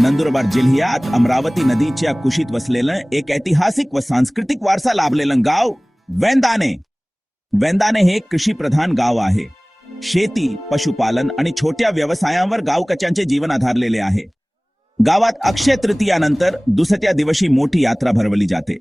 नंदुरबार जिल्ह्यात अमरावती नदीच्या कुशीत वसलेलं एक ऐतिहासिक व सांस्कृतिक वारसा लाभलेलं गाव वेंदाने वेंदाने हे कृषी प्रधान गाव आहे. शेती पशुपालन आणि छोट्या व्यवसायांवर गावकच्यांचे जीवन आधारलेले आहे. गावात अक्षय तृतीयानंतर दुसऱ्या दिवशी मोठी यात्रा भरवली जाते.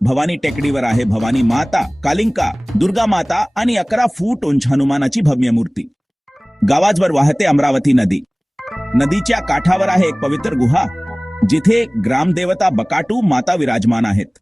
भवानी टेकडीवर आहे भवानी माता कालिंका दुर्गा माता आणि अकरा फूट उंच हनुमानाची भव्य मूर्ती. गावाजवर वाहते अमरावती नदी. नदीच्या काठावर आहे एक पवित्र गुहा जिथे ग्रामदेवता बकाटू माता विराजमान आहेत.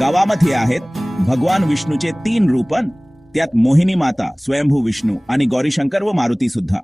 गावामध्ये आहेत भगवान विष्णूचे तीन रूपन त्यात मोहिनी माता स्वयंभू विष्णू आणि गौरीशंकर व मारुती सुद्धा.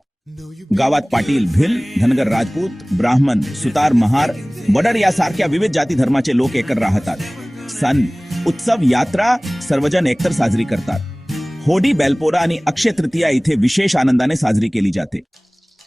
गावात पाटील भिल धनगर राजपूत ब्राह्मण सुतार महार बडर यासारख्या विविध जाती धर्माचे लोक एकत्र राहतात. सण उत्सव यात्रा सर्वजण एकतर साजरी करतात. होडी बेलपोरा आणि अक्षय तृतीया इथे विशेष आनंदाने साजरी केली जाते.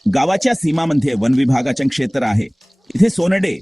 गावाच्या सीमामध्ये वन विभागाचे क्षेत्र आहे. इथे सोनडे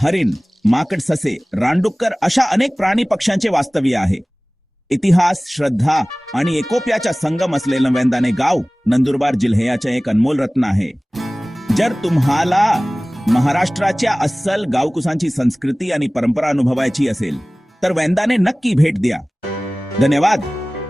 हरिण माकड ससे रानडुक्कर अशा अनेक प्राणी पक्ष्यांचे वास्तव्य आहे. इतिहास श्रद्धा आणि एकोप्याचा संगम असलेलं वेंदाने गाव नंदुरबार जिल्ह्याचे एक अनमोल रत्न आहे. जर तुम्हाला महाराष्ट्राच्या अस्सल गावकुसांची संस्कृती आणि परंपरा अनुभवायची असेल तर वेंदाने नक्की भेट द्या. धन्यवाद.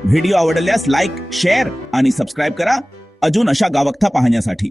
व्हिडिओ आवडल्यास लाईक शेअर आणि सबस्क्राईब करा. अजून अशा गावकथा पाहण्यासाठी.